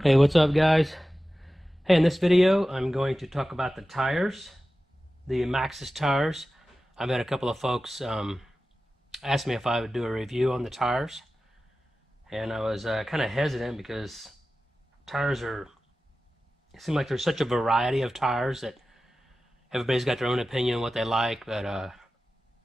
Hey, what's up guys? Hey, in this video, I'm going to talk about the tires, the Maxxis tires. I've had a couple of folks um, ask me if I would do a review on the tires. And I was uh, kind of hesitant because tires are, it seems like there's such a variety of tires that everybody's got their own opinion on what they like. But uh,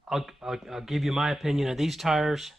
I'll, I'll, I'll give you my opinion of these tires,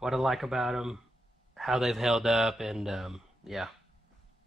what I like about them, how they've held up, and um, yeah.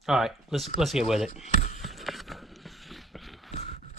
All right, let's let's get with it.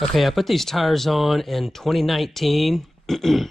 Okay, I put these tires on in 2019.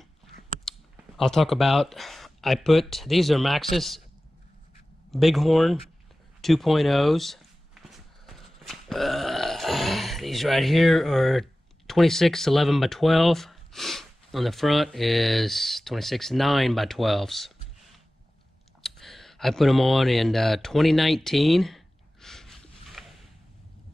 I'll talk about. I put these are Maxxis Bighorn 2.0s. Uh, these right here are 26 11 by 12. On the front is 26 9 by 12s. I put them on in uh, 2019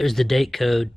there's the date code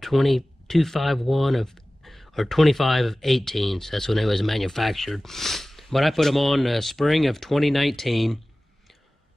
2251 of or 25 of 18 so that's when it was manufactured. But i put them on uh, spring of 2019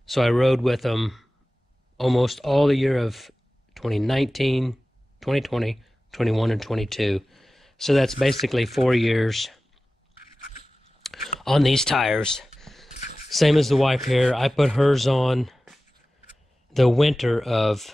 so i rode with them almost all the year of 2019 2020 21 and 22 so that's basically four years on these tires. Same as the wife here. I put hers on the winter of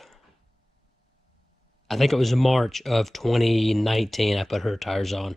I think it was March of 2019 I put her tires on.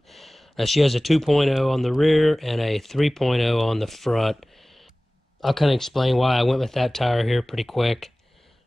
Now she has a 2.0 on the rear and a 3.0 on the front. I'll kind of explain why I went with that tire here pretty quick.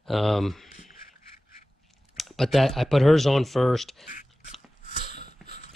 Um, but that I put hers on first.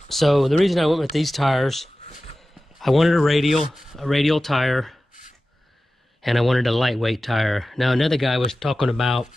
So the reason I went with these tires, I wanted a radial, a radial tire, and I wanted a lightweight tire. Now another guy was talking about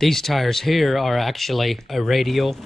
these tires here are actually a radial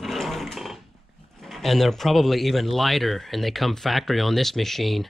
and they're probably even lighter and they come factory on this machine.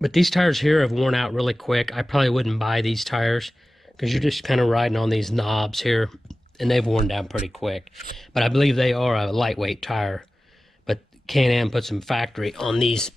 But these tires here have worn out really quick. I probably wouldn't buy these tires because you're just kind of riding on these knobs here and they've worn down pretty quick. But I believe they are a lightweight tire. But Can-Am put some factory on these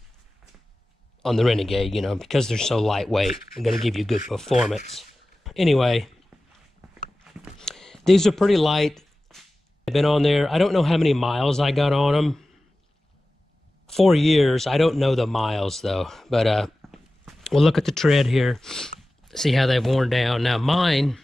on the Renegade, you know, because they're so lightweight. I'm going to give you good performance. Anyway, these are pretty light. I've been on there. I don't know how many miles I got on them. Four years. I don't know the miles though. But uh, we'll look at the tread here. See how they've worn down. Now mine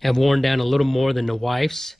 have worn down a little more than the wife's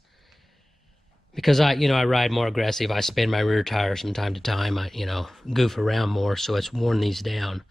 because I, you know, I ride more aggressive. I spin my rear tires from time to time. I, you know, goof around more, so it's worn these down.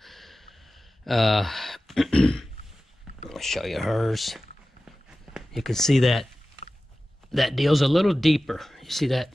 Uh, I'll show you hers you can see that that deal's a little deeper. You see that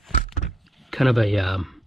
kind of a um,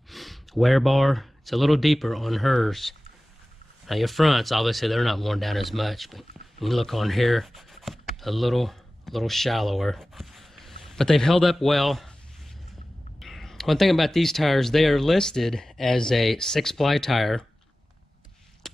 wear bar? It's a little deeper on hers. Now your fronts, obviously they're not worn down as much, but you look on here, a little, little shallower. But they've held up well. One thing about these tires, they are listed as a six ply tire.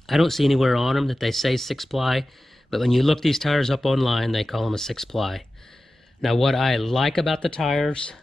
I don't see anywhere on them that they say six ply, but when you look these tires up online, they call them a six ply. Now, what I like about the tires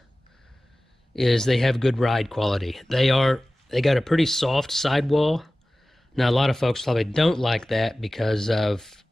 is they have good ride quality. They are they got a pretty soft sidewall. Now, a lot of folks probably don't like that because of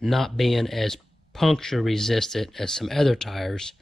not being as puncture resistant as some other tires.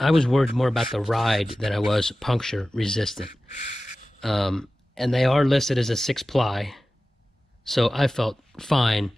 I was worried more about the ride than I was puncture resistant. Um, and they are listed as a six ply, so I felt fine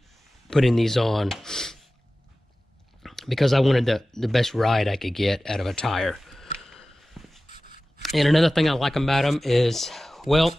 putting these on because I wanted the, the best ride I could get out of a tire. And another thing I like about them is, well,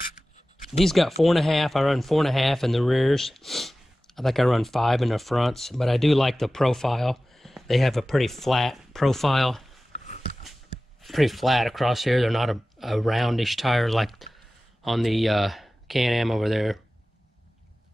these got four and a half. I run four and a half in the rears. I think I run five in the fronts, but I do like the profile. They have a pretty flat profile, pretty flat across here. They're not a, a roundish tire like on the uh, Can-Am over there.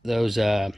Those uh,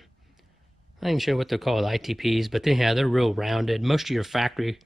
I ain't sure what they're called, ITPs, but they have they're real rounded. Most of your factory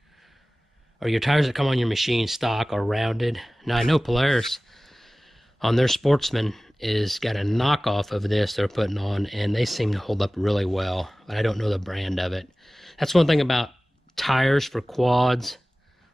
or your tires that come on your machine stock are rounded. Now I know Polaris on their Sportsman is got a knockoff of this they're putting on, and they seem to hold up really well. But I don't know the brand of it. That's one thing about tires for quads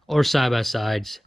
or side by sides.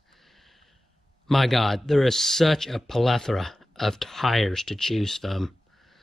My God, there is such a plethora of tires to choose from.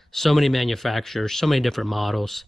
so many manufacturers, so many different models.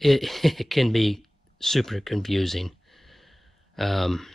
It, it can be super confusing. Um,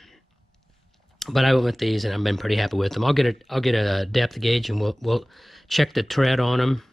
but I went with these, and I've been pretty happy with them. I'll get a I'll get a depth gauge, and we'll we'll check the tread on them,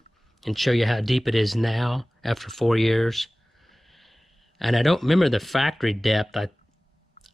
and show you how deep it is now after four years. And I don't remember the factory depth. I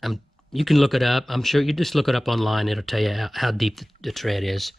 I'm you can look it up. I'm sure you just look it up online. It'll tell you how, how deep the, the, tread is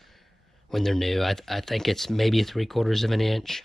when they're new. I, I think it's maybe three quarters of an inch.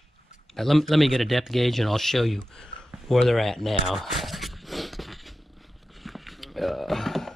But let, let me get a depth gauge and I'll show you where they're at now. Uh,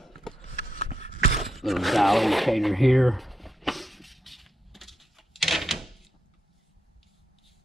little dial indicator here.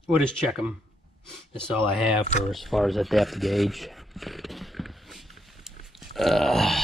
We'll just check them. That's all I have for as far as that depth gauge. Uh,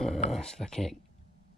uh, if I can't,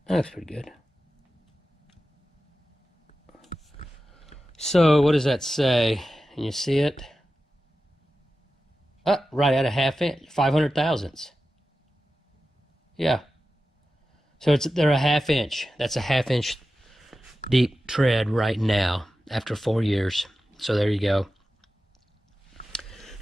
that's pretty good. So what does that say? Can you see it? Uh, right at a half inch, 500 thousandths. Yeah. So it's they're a half inch. That's a half inch deep tread right now after four years. So there you go.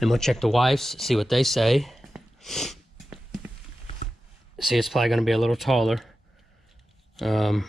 And we'll check the wife's, see what they say. See, it's probably going to be a little taller. Um,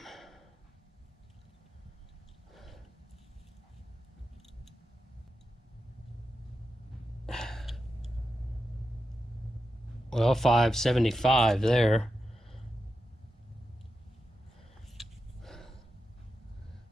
well, 575 there.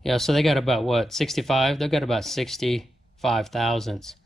Yeah, so they got about what, 65? They got about 65 thousandths,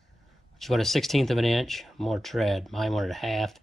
which is what a 16th of an inch more tread. Mine wanted a half.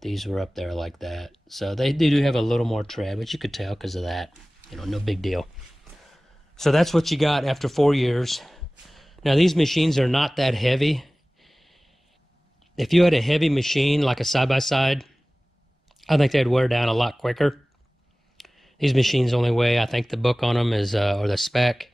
These were up there like that. So they, they do have a little more tread, but you could tell because of that. You know, no big deal. So that's what you got after four years. Now, these machines are not that heavy. If you had a heavy machine like a side by side, I think they'd wear down a lot quicker. These machines only weigh, I think the book on them is, uh, or the spec,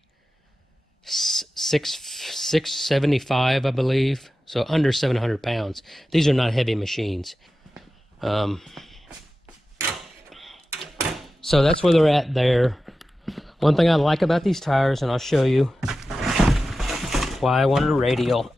six six seventy five, I believe. So under seven hundred pounds. These are not heavy machines. Um, so that's where they're at there. One thing I like about these tires, and I'll show you why I wanted a radial.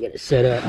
Get it set up.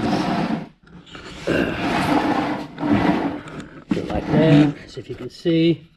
like that. See if you can see.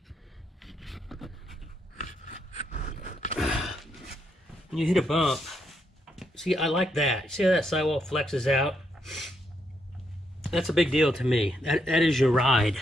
When you hit a bump, see, I like that. See how that sidewall flexes out? That's a big deal to me. That, that is your ride.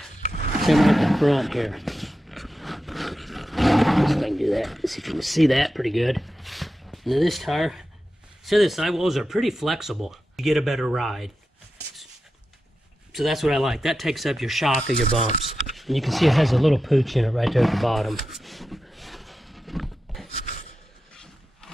Same at the front here. See if I can do that. See if you can see that pretty good. Then this tire, see the sidewalls are pretty flexible. You get a better ride. So that's what I like. That takes up your shock of your bumps. And you can see it has a little pooch in it right there at the bottom.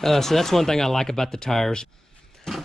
Uh, so that's one thing I like about the tires.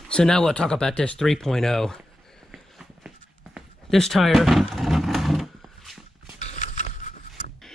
So now we'll talk about this 3.0. This tire,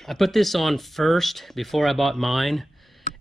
I put this on first before I bought mine,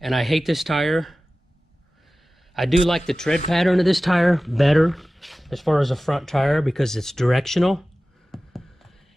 and I hate this tire. I do like the tread pattern of this tire better as far as a front tire because it's directional.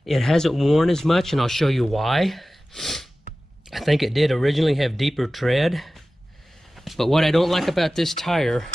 It hasn't worn as much and I'll show you why. I think it did originally have deeper tread. But what I don't like about this tire,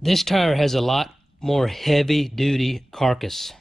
this tire has a lot more heavy duty carcass.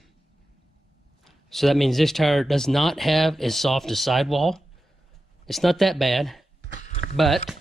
So that means this tire does not have as soft a sidewall. It's not that bad, but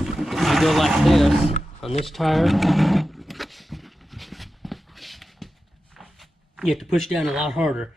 you go like this, on this tire, you have to push down a lot harder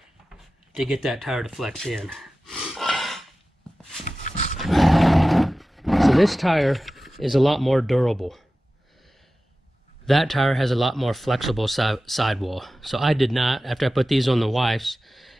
to get that tire to flex in. So this tire is a lot more durable. That tire has a lot more flexible si sidewall. So I did not, after I put these on the wife's,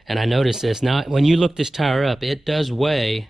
and I noticed this, now when you look this tire up, it does weigh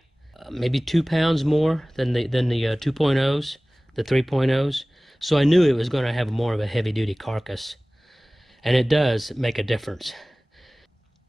maybe two pounds more than the, than the uh, 2.0s, the 3.0s. So I knew it was going to have more of a heavy duty carcass. And it does make a difference.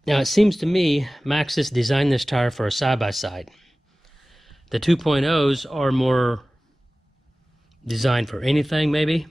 Now it seems to me Maxxis designed this tire for a side-by-side. -side. The 2.0s are more designed for anything maybe.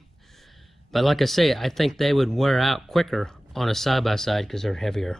But like I say, I think they would wear out quicker on a side-by-side because -side they're heavier.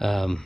Um,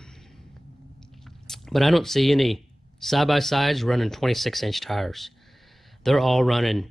but I don't see any side by sides running 26 inch tires. They're all running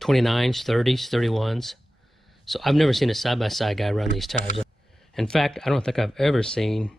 29s, 30s, 31s. So I've never seen a side by side guy run these tires. In fact, I don't think I've ever seen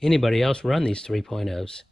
anybody else run these 3.0s.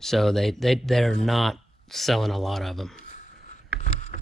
So they, they, they're not selling a lot of them.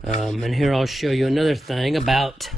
Um, and here I'll show you another thing about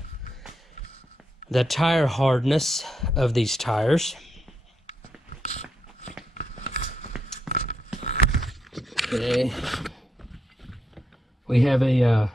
the tire hardness of these tires. Okay. We have a uh,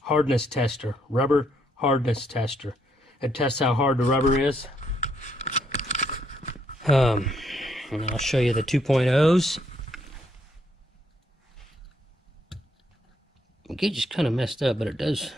hardness tester, rubber hardness tester. It tests how hard the rubber is. Um, and I'll show you the 2.0s. The gauge is kind of messed up, but it does.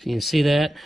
You can see that.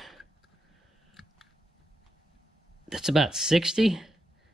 That's about 60,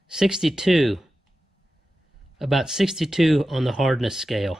62. About 62 on the hardness scale.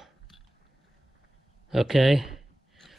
Okay.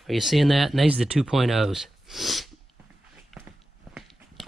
Are you seeing that? And these are the 2.0s.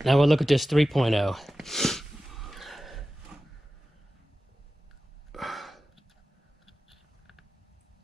Now we'll look at this 3.0.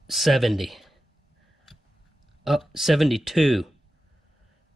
Seventy. Up 72.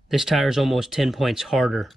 This tire is almost 10 points harder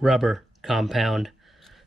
rubber compound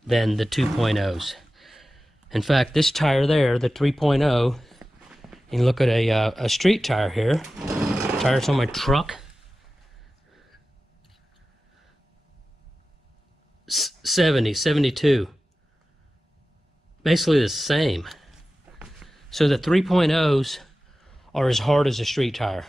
than the 2.0s. In fact, this tire there, the 3.0, you look at a, uh, a street tire here, tires on my truck. 70, 72. Basically the same. So the 3.0s are as hard as a street tire.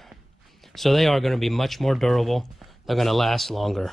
So they are going to be much more durable. They're going to last longer.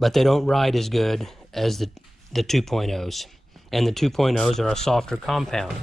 But they don't ride as good as the, the 2.0s. And the 2.0s are a softer compound.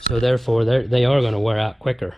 So therefore, they are going to wear out quicker.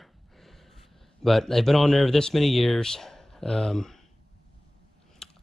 But they've been on there this many years. Um,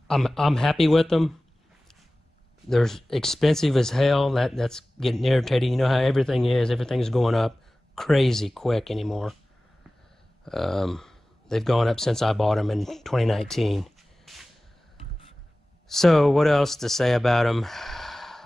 I'm I'm happy with them. They're expensive as hell. That that's getting irritating. You know how everything is. Everything's going up crazy quick anymore. Um, they've gone up since I bought them in 2019. So what else to say about them?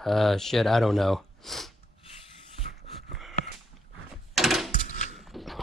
Uh, shit, I don't know.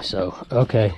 So, okay.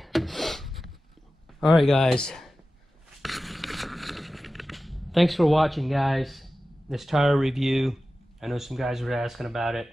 Alright, guys. Thanks for watching, guys. This tire review. I know some guys were asking about it.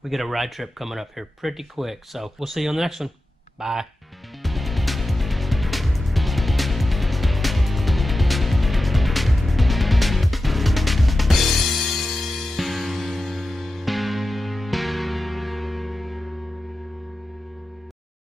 We get a ride trip coming up here pretty quick. So, we'll see you on the next one. Bye.